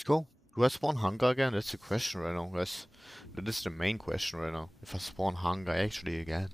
Let's go. Do I spawn hangar again? That's the question right now. That's that is the main question right now. If I spawn hangar actually again.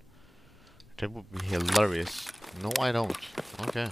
That would be hilarious. No I don't. Okay.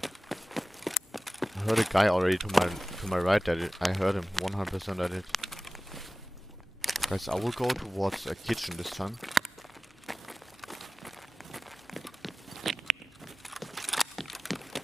I heard a guy already to my to my right that it, I heard him 100% I did. Guys, I will go towards a kitchen this time.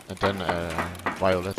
And then uh, violet.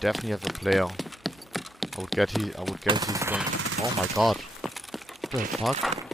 Definitely have a player. I would get he I would guess he's going Oh my god. What the fuck?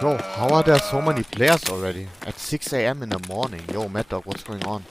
Bro, how are there so many players already? At 6 a.m. in the morning. Yo, Mad Dog, what's going on?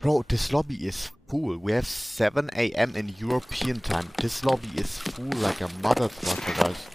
Bro, this lobby is full. We have 7 a.m. in European time. This lobby is full like a motherfucker, guys.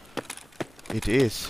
It is.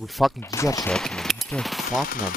We fucking giga chat, man. What the fuck, man?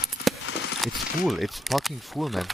It's full. It's fucking full, man.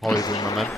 How are you doing, my man?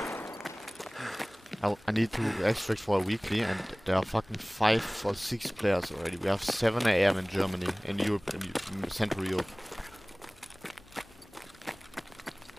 I, I need to extract for a weekly, and there are fucking five or six players already. We have 7 a.m. in Germany, in Europe, in Central Europe.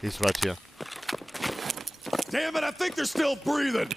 He's right here. Damn it, I think they're still breathing.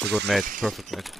A good mate, perfect mate.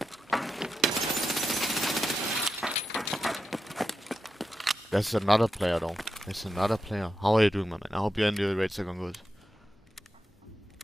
There's another player though. There's another player. How are you doing, my man? I hope you and your raids are going good.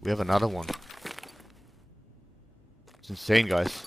We have another one. It's insane, guys.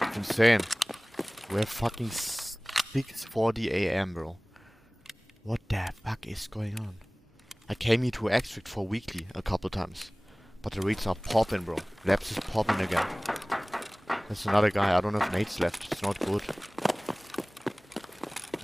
It's insane. We have fucking 6:40 a.m., bro. What the fuck is going on? I came here to extract for weekly a couple times, but the raids are popping, bro. Labs is popping again. There's another guy. I don't have nades left. It's not good.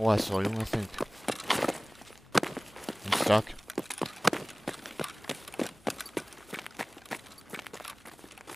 Oh, I saw you, I think. I'm stuck.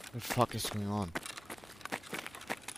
What the fuck is going on?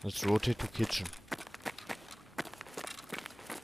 Let's rotate to kitchen.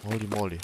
Holy moly.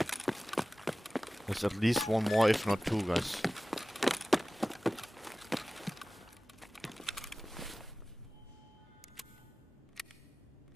There's at least one more, if not two, guys.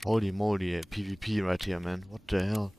Holy moly, eh, PvP right here, man. What the hell?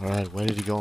Alright, where did he go?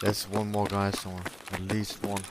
There's one more guy somewhere. At least one.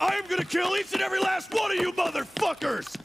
I am gonna kill each and every last one of you motherfuckers!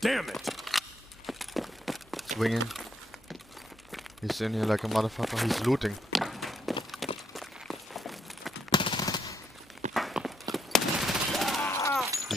Damn it! Swinging. He's in here like a motherfucker. He's looting.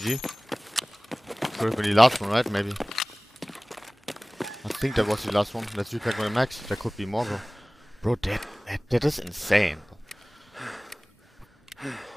GG. Could have been the last one, right? Maybe. I think that was the last one. Let's repack my max. There could be more, bro. Bro, that, that, that is insane.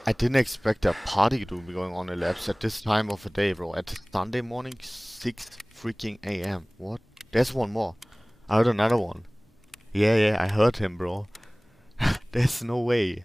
I didn't expect a party to be going on in labs at this time of the day, bro. At Sunday morning, 6 freaking a.m. What? There's one more. I heard another one. Yeah, yeah, I heard him, bro. There's no way.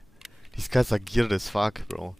These guys are geared as fuck, bro.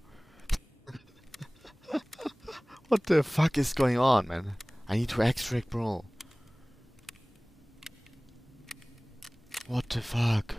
what the fuck is going on, man? I need to extract, bro. What the fuck?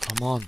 Come on.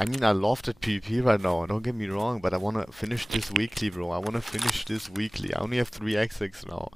I mean, I love that PvP right now, don't get me wrong, but I wanna finish this weekly, bro. I wanna finish this weekly. I only have 3 XX now.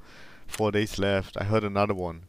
4 days left. I heard another one.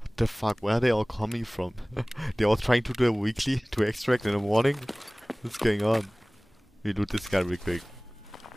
What the fuck? Where are they all coming from? They're all trying to do a weekly to extract in the morning? What's going on? We do this guy real quick.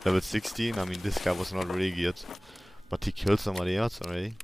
Level 16, I mean, this guy was not really geared. But he killed somebody else already.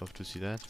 Love to see that.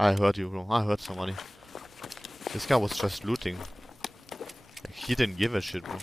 I heard you, bro. I heard somebody. This guy was just looting. He didn't give a shit, bro.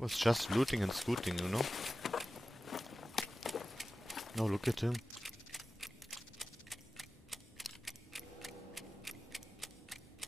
Was just looting and scooting, you know? No, look at him.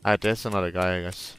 Ah, there's another guy, I guess.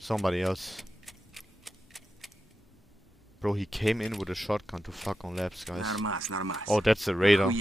Somebody else. Bro, he came in with a shotgun to fuck on labs, guys. Oh, that's the radar.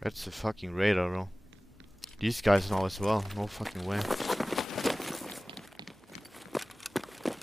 That's the fucking radar, bro. These guys now as well. No fucking way.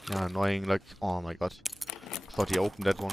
Yeah, annoying. Like, oh my god. Thought he opened that one.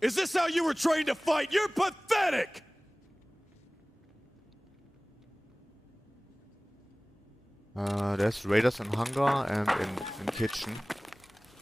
Is this how you were trained to fight? You're pathetic! Uh, there's raiders in hangar and in, in kitchen.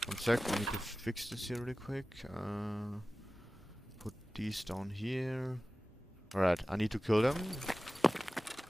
One sec, I need to fix this here really quick. Uh, put these down here. Alright, I need to kill them.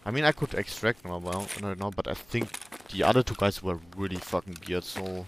I mean, I could extract them well, no, no, but I think the other two guys were really fucking geared, so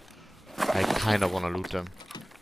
I kinda wanna loot them.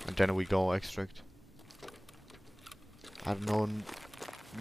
And then we go extract. I don't know,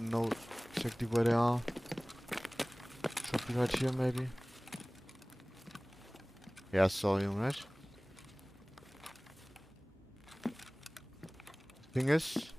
know exactly where they are. Should be right here, maybe. Yeah, I saw you, right? Thing is,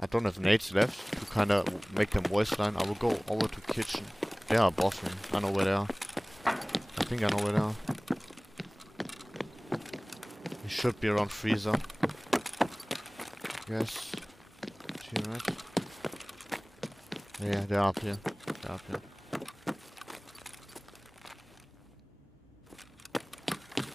I don't have nades left to kind of make them voice line. I will go over to kitchen. They are me. I know where they are. I think I know where they are. He should be around freezer. Yes. Here, right? Yeah, they're up here. They're up here.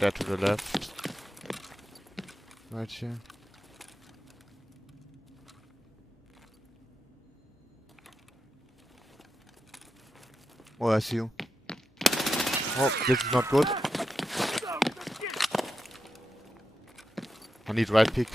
There to the left. Right here. Oh, I see you. Oh, this is not good. I need right pick.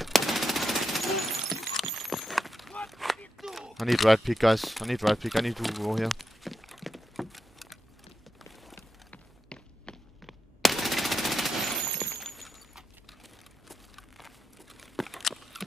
I need right pick, guys. I need right pick. I need to go here.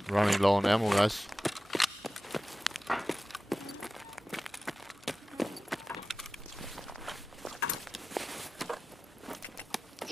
Running low on ammo, guys.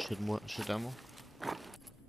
Shit, shit ammo.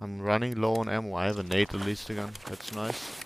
I'm running low on ammo. I have a nade at least again. That's nice.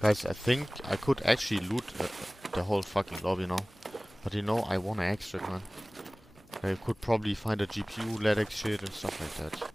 Guys, I think I could actually loot uh, the whole fucking lobby now. But you know, I want an extract, man. I could probably find a GPU, LEDX shit and stuff like that.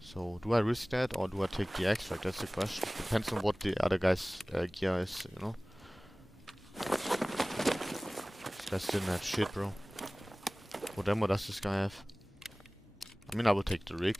So, do I risk that or do I take the extract? That's the question. Depends on what the other guy's uh, gear is, you know. Guy didn't have shit, bro. What ammo does this guy have? I mean, I will take the rig.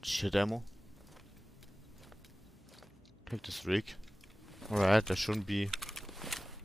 Shit ammo. Take this rig. Alright, there shouldn't be...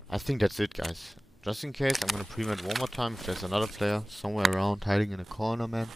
I think that's it, guys. Just in case, I'm gonna pre-med one more time if there's another player somewhere around hiding in a corner, man.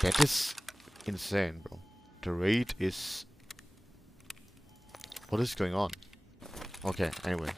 That is insane, bro. The raid is... What is going on? Okay, anyway.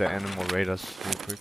Are any more raiders real quick.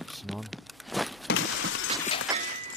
It's none.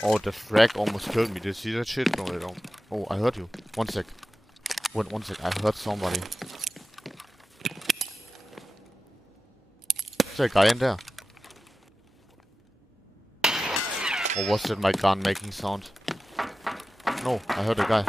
Oh, the frag almost killed me. Did you see that shit? No, they don't. Oh, I heard you. One sec. Wait, one sec. I heard somebody. Is there a guy in there? Or was it my gun making sound? No, I heard a guy.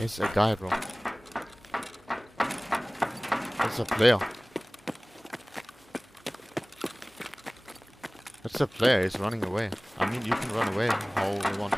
It's a guy, bro. It's a player. That's a player, he's running away. I mean, you can run away how you want.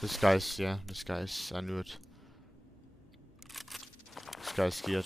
This guy's, yeah, this guy's, I knew it. This guy's scared.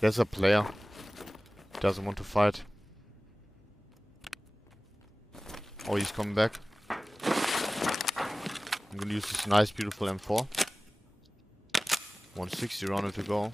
There's a player. Doesn't want to fight. Oh, he's coming back. I'm gonna use this nice, beautiful M4. 160 round to go.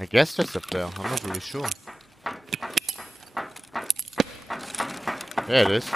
I guess that's a player. I'm not really sure. Yeah, it is.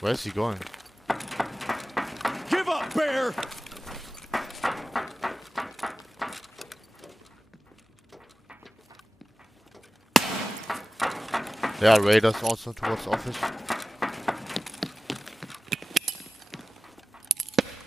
Where's he going? Give up, bear! Yeah, Raiders also towards office.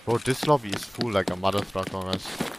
Bro, this lobby is full like a motherfucker, honest.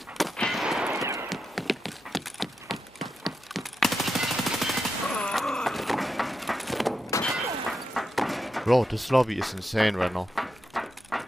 Bro, this lobby is insane right now.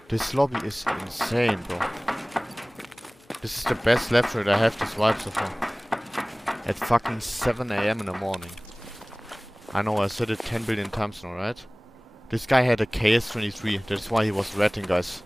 This lobby is insane, bro. This is the best left rate I have this wipe so far. At fucking 7 a.m. in the morning. I know, I said it 10 billion times now, right? This guy had a KS-23. That's why he was ratting, guys.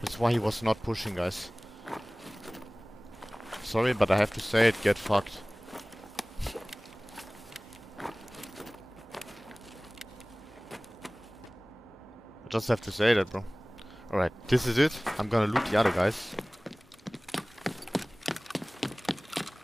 That's why he was not pushing, guys. Sorry, but I have to say it, get fucked. I just have to say that, bro. Alright, this is it. I'm gonna loot the other guys.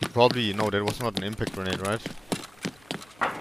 He probably... No, that was not an impact grenade, right?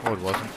Oh, it wasn't.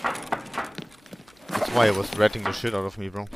That's why I was ratting the shit out of me, bro.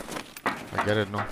I get it now.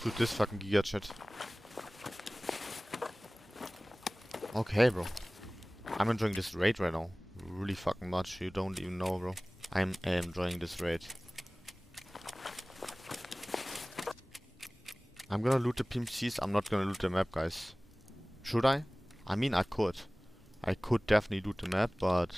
Shoot this fucking giga shit. Okay, bro. I'm enjoying this raid right now. Really fucking much. You don't even know, bro. I'm enjoying this raid. I'm gonna loot the PMCs. I'm not gonna loot the map, guys. Should I? I mean, I could. I could definitely loot the map, but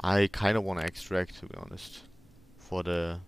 I kind of want to extract, to be honest, for the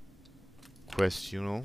quest, you know.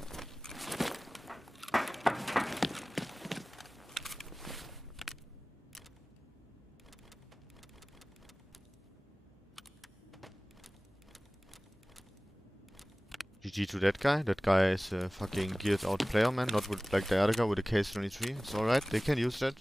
To that guy. That guy is a fucking geared out player, man. Not with like the other guy with the KS-23. It's alright. They can use that.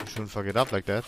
You shouldn't fuck it up like that.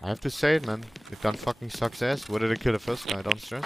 I have to say it, man. The gun fucking sucks ass. Where did I kill the first guy? Downstairs?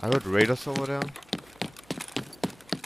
I got raiders over there.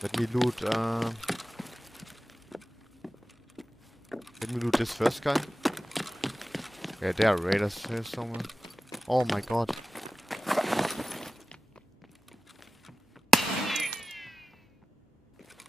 Let me loot, uh... Let me loot this first guy. Yeah, there are raiders here somewhere. Oh my god.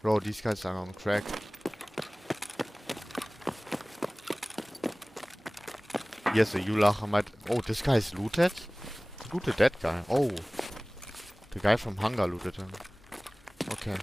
Bro, these guys are on crack. Yes, a Yulacher might... Oh, this guy is looted? Looted that guy? Oh. The guy from Hunger looted him. Okay.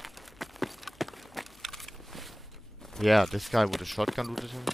Yeah, this guy with a shotgun looted him.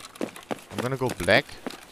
I'm gonna go black.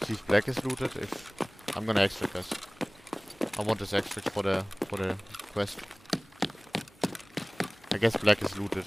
See if black is looted. If I'm gonna extract this. I want this extract for the for the quest. I guess black is looted.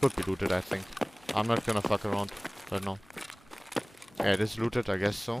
Could be looted, I think. I'm not gonna fuck around right now. Yeah, it is looted, I guess so.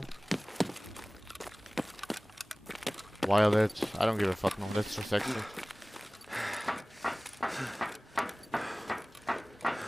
Violet, I don't give a fuck no, let's just extract.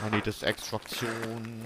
I need this extraction.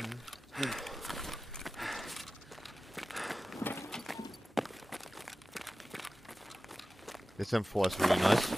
This M4 is really nice.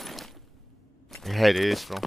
Yeah, it is, bro.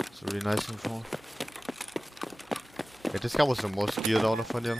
It's a really nice M4. Yeah, this guy was the most geared out of them.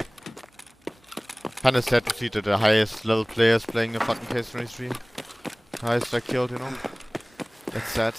Kinda sad to see that the highest level players playing the fucking KS-23. Highest I killed, you know? That's sad.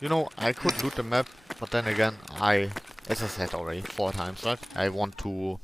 You know, I could loot the map, but then again, I, as I said already, four times, right? I want to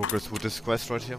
progress with this quest right here.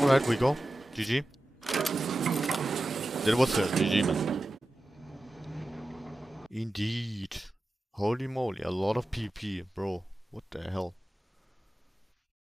Alright, we go. GG. That was a GG, man. Indeed. Holy moly, a lot of PP, bro. What the hell?